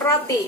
roti.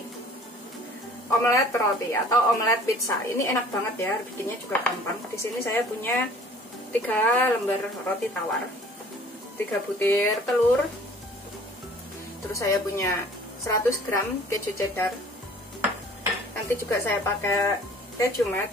Omelet roti atau omelet pizza. Ini enak banget ya bikinnya juga gampang. Di sini saya punya tiga lembar roti tawar tiga butir telur. Terus saya punya 100 gram keju cheddar. Nanti juga saya pakai keju mat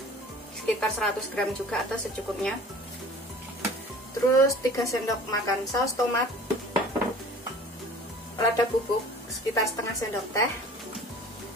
sekitar 100 gram juga atau secukupnya. Terus 3 sendok makan saus tomat lada bubuk sekitar setengah sendok teh.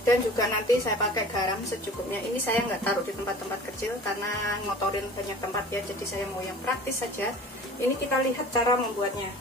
Dan juga nanti saya pakai garam secukupnya. Ini saya nggak taruh di tempat-tempat kecil karena ngotorin banyak tempat ya jadi saya mau yang praktis saja. Ini kita lihat cara membuatnya.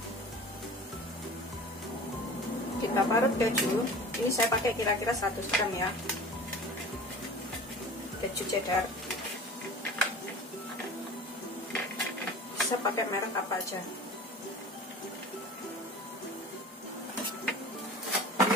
Kita parut keju. Ini saya pakai kira-kira 100 gram ya. Keju cheddar. Bisa pakai merek apa aja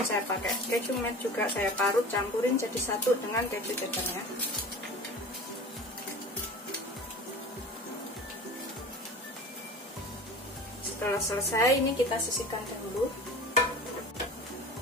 saya pakai. Keju mat juga saya parut campurin jadi satu dengan keju cheddarnya setelah selesai ini kita sisihkan dahulu.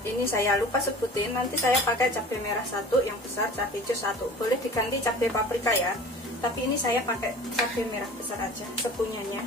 Ini saya lupa sebutin nanti saya pakai cabai merah satu yang besar cabai hijau satu. Boleh diganti cabai paprika ya tapi ini saya pakai cabai merah besar aja sepunyanya.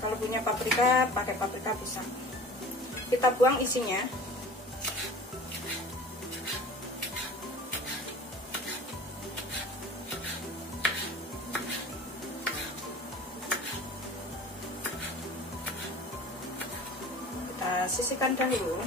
Kalau punya paprika pakai paprika bisa kita buang isinya sisihkan dahulu.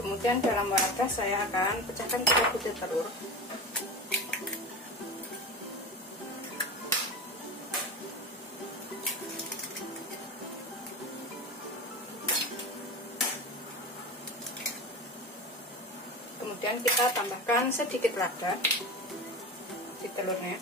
Kemudian dalam wadah saya akan pecahkan tiga butir telur. Kemudian kita tambahkan sedikit lada di telurnya.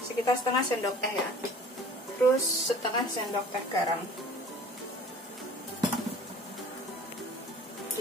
Sekitar setengah sendok teh ya. Terus setengah sendok teh garam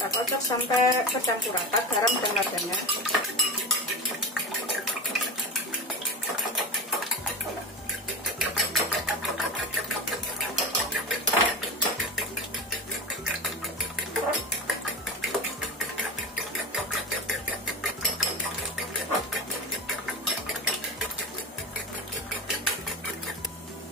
kita kocok sampai kecampur rata garam dan ladanya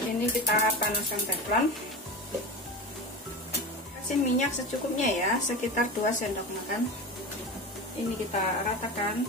ini kita panaskan teflon kasih minyak secukupnya ya sekitar 2 sendok makan. Ini kita ratakan.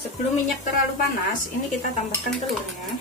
Sebelum minyak terlalu panas ini kita tambahkan telurnya.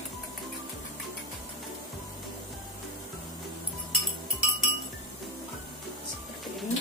Seperti ini.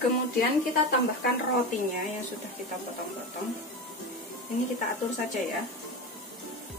Kemudian kita tambahkan rotinya yang sudah kita potong-potong. Ini kita atur saja ya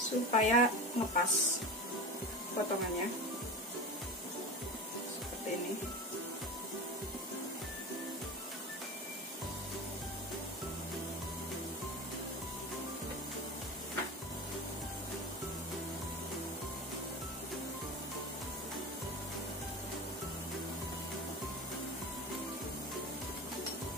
supaya ngepas potongannya. Seperti ini.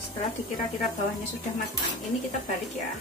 Setelah dikira-kira bawahnya sudah matang ini kita balik ya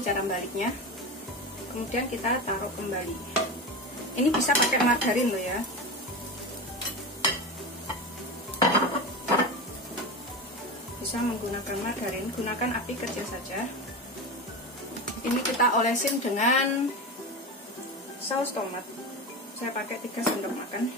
cara baliknya kemudian kita taruh kembali. Ini bisa pakai margarin loh ya. Bisa menggunakan margarin gunakan api kecil saja. Ini kita olesin dengan saus tomat. Saya pakai 3 sendok makan.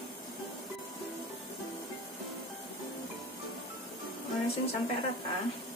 Olesin sampai rata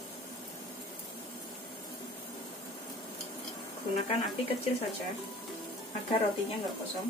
gunakan api kecil saja agar rotinya nggak kosong.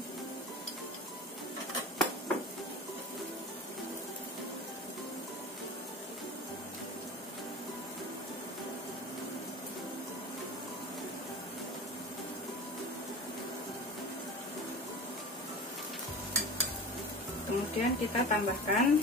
Kemudian kita tambahkan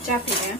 cabenya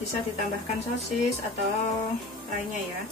bisa ditambahkan sosis atau lainnya ya.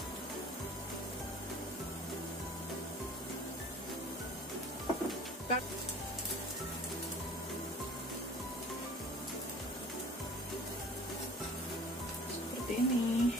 Seperti ini.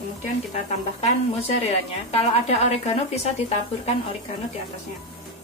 Kemudian kita tambahkan mozzarella-nya. Kalau ada oregano bisa ditaburkan oregano di atasnya.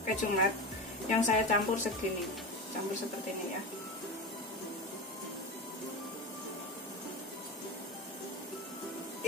Kecumat yang saya campur segini. Campur seperti ini ya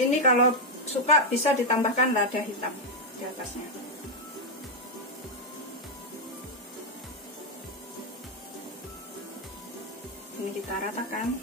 ini kalau suka bisa ditambahkan lada hitam di atasnya. Ini kita ratakan.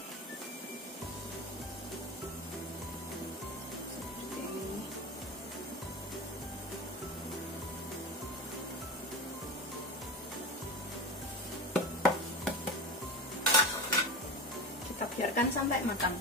Kita biarkan sampai matang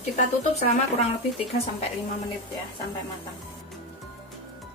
kita tutup selama kurang lebih 3-5 menit ya sampai matang.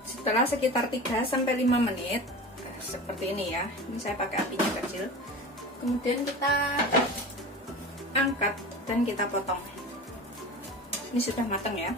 Setelah sekitar 3-5 menit eh, seperti ini ya. Ini saya pakai apinya kecil. Kemudian kita angkat dan kita potong. Ini sudah matang ya.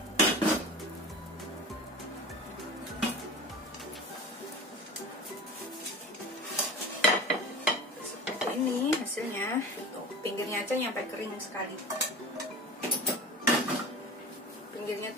Seperti ini hasilnya. Tuh, pinggirnya aja nyampe kering sekali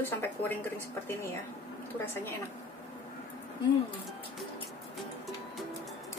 tuh sampai kering-kering seperti ini ya. Itu rasanya enak. Hmm.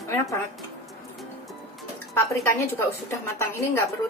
Enak banget. Paprikanya juga sudah matang. Ini nggak perlu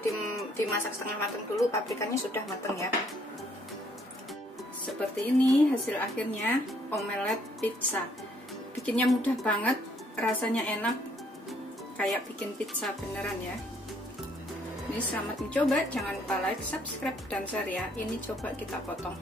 dimasak setengah matang dulu. Paprikanya sudah matang ya. Seperti ini hasil akhirnya omelet pizza. Bikinnya mudah banget rasanya enak. Kayak bikin pizza beneran ya. Ini selamat mencoba, jangan lupa like, subscribe, dan share ya. Ini coba kita potong.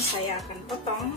Saya akan potong.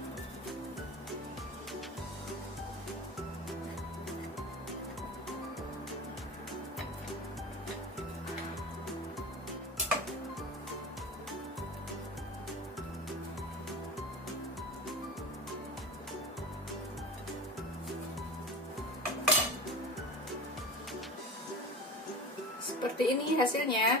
Seperti ini hasilnya.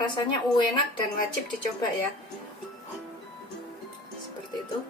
Rasanya enak dan wajib dicoba ya. Seperti itu.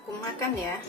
Aku makan ya.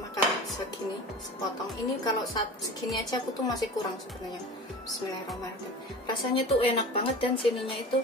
Makan segini sepotong. Ini kalau saat segini aja aku tuh masih kurang sebenarnya. Bismillahirrahmanirrahim. Rasanya tuh enak banget dan sininya itu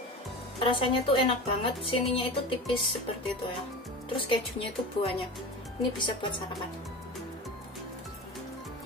rasanya tuh enak banget. Sininya itu tipis seperti itu ya. Terus kejunya itu buahnya. Ini bisa buat sarapan.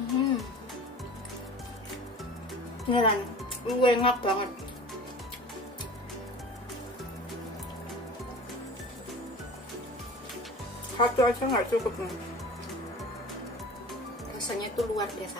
Hmm. Beneran enak banget. Satu aja nggak cukup nih rasanya itu luar biasa.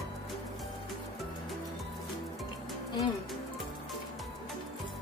Hmm.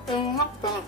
Enak banget.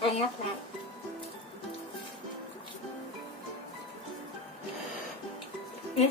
Enak banget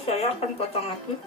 saya akan potong lagi